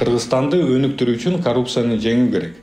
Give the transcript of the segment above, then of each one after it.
кыргызстанды өнүктүрүү үчүн коррупцияны жеңүү керек.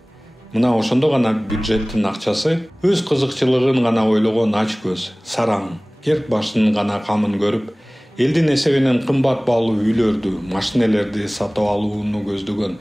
Мына ошондо гана бюджеттин акчасы өз кызыкчылыгын гана ойлогон ач көз сараң керк башынын гана камын көрүп элдин эсебинен кымбат баалуу үйлөрдү машинелерди сатып алууну көздөгөн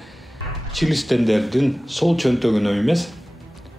чилистендердин сол чөнтөгүнө эмес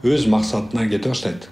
өз максатына кете баштайт.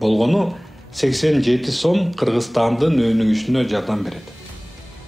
Болгону сексен жети сом кыргызстандын өнүгүшүнө жардам берет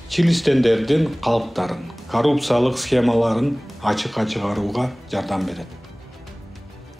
чилистендердин калктарын коррупциялык схемаларын ачыкка чыгарууга жардам берет.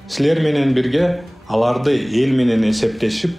Силер менен бирге аларды эл менен эсептешип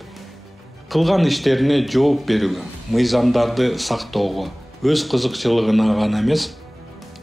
кылган иштерине жооп берүүгө мыйзамдарды сактоого өз кызыкчылыгына гана эмес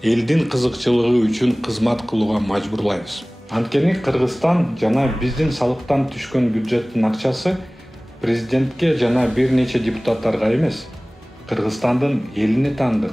элдин кызыкчылыгы үчүн кызмат кылууга мажбурлайбыз. Анткени кыргызстан жана биздин салыктан түшкөн бюджеттин акчасы президентке жана бир нече депутаттарга эмес кыргызстандын элине таандык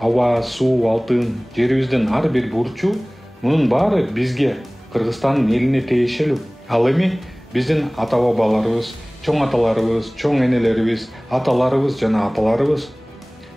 аба суу алтын жерибиздин ар бир бурчу мунун баары бизге кыргызстандын элине тиешелүү. Ал эми биздин ата бабаларыбыз чоң аталарыбыз чоң энелерибиз аталарыбыз жана апаларыбыз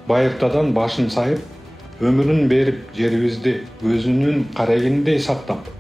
байыртадан башын сайып өмүрүн берип жерибизди өзүнүн карегиндей сактап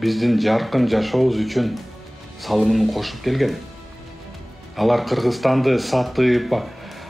биздин жаркын жашообуз үчүн салымын кошуп келген. Алар кыргызстанды сатып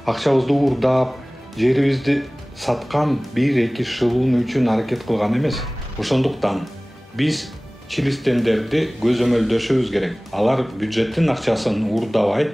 акчабызды уурдап жерибизди саткан бир эки шылуун үчүн аракет кылган эмес. Ошондуктан биз чилистендерди көзөмөлдөшүбүз керек. Алар бюджеттин акчасын уурдабай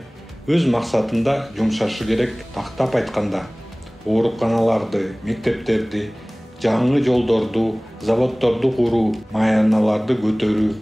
өз максатында жумшашы керек тактап айтканда. Ооруканаларды мектептерди жаңы жолдорду заводдорду куруу маяналарды көтөрүү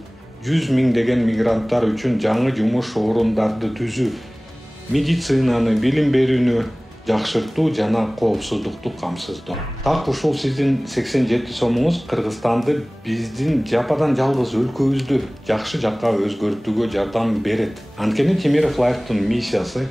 жүз миңдеген мигранттар үчүн жаңы жумуш орундарды түзүү медицинаны билим берүүнү жакшыртуу жана коопсуздукту камсыздоо. Так ушул сиздин сексен жети сомуңуз кыргызстанды биздин жападан жалгыз өлкөбүздү жакшы жакка өзгөртүүгө жардам берет. Анткени темиров лайфтын миссиясы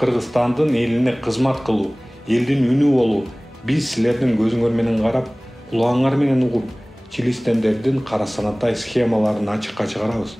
кыргызстандын элине кызмат кылуу элдин үнү болуу биз силердин көзүңөр менен карап кулагыңар менен угуп чилистендердин кара санатай схемаларын ачыкка чыгарабыз.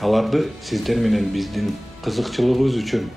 Аларды сиздер менен биздин кызыкчылыгыбыз үчүн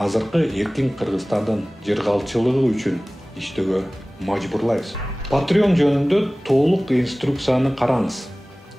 азыркы эркин кыргызстандын жыргалчылыгы үчүн иштөөгө мажбурлайбыз. Патреон жөнүндө толук инструкцияны караңыз.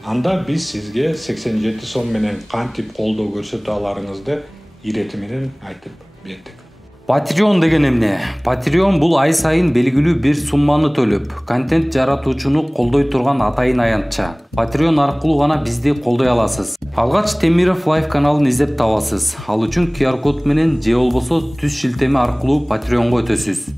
Анда биз сизге сексен жети сом менен кантип колдоо көрсөтө аларыңызды ирети менен айтып бердик. Патреон деген эмне? Патреон бул ай сайын белгилүү бир сумманы төлөп контент жаратуучуну колдой турган атайын аянтча. Патреон аркылуу гана бизди колдой аласыз. Алгач темиров лайф каналын издеп табасыз. Ал үчүн qr код менен же болбосо түз шилтеме аркылуу патреонго өтөсүз.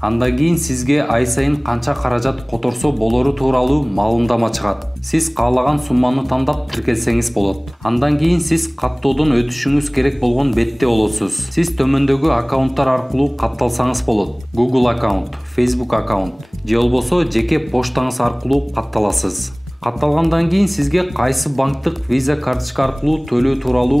Андан кийин сизге ай сайын канча каражат которсо болору тууралуу маалымдама чыгат. Сиз каалаган сумманы тандап тиркелсеңиз болот. Андан кийин сиз каттоодон өтүшүңүз керек болгон бетте болосуз. Сиз төмөндөгү аккаунттар аркылуу катталсаңыз болот. Google аккаунт facebook аккаунт же болбосо жеке почтаңыз аркылуу катталасыз қатталғандан кейін сізге қайсы банктық виза карточка арқылы төлеу туралы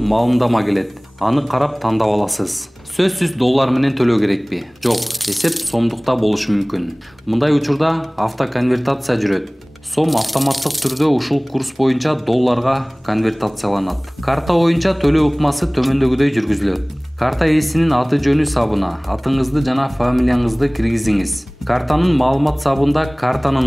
малымдама келеді. Аны қарап таңдап аласыз. Сөзсіз долларменен төлеу керек пе? Жоқ есеп сомдықта болушы мүмкін. Мұндай учурда автоконвертация жүреді сом автоматтык түрдө ушул курс боюнча долларга конвертацияланат карта боюнча төлөө ыкмасы төмөндөгүдөй жүргүзүлөт карта ээсинин аты жөнү сабына. Атыңызды жана фамилияңызды киргизиңиз картанын маалымат сабында картанын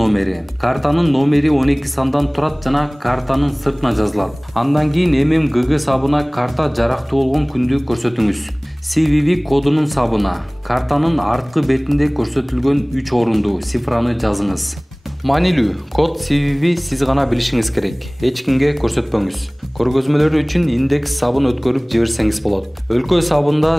номери картанын номери он эки сандан турат жана картанын сыртына жазылат андан кийин ммгг сабына карта жарактуу болгон күндү көрсөтүңүз cvv кодунун сабына. Картанын арткы бетинде көрсөтүлгөн үч орундуу цифраны жазыңыз. Маанилүү код cvv сиз гана билишиңиз керек. Эч кимге көрсөтпөңүз. Көргөзмөлөр үчүн индекс сабын өткөрүп жиберсеңиз болот. Өлкө сабында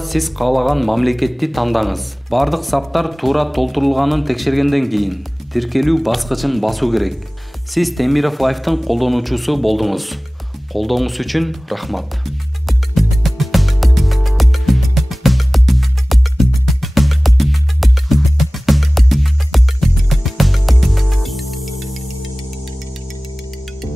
сиз каалаган мамлекетти тандаңыз. Баардык саптар туура толтурулганын текшергенден кийин тиркелүү баскычын басуу керек. Сиз темиров лайфтын колдонуучусу болдуңуз. Колдооңуз үчүн рахмат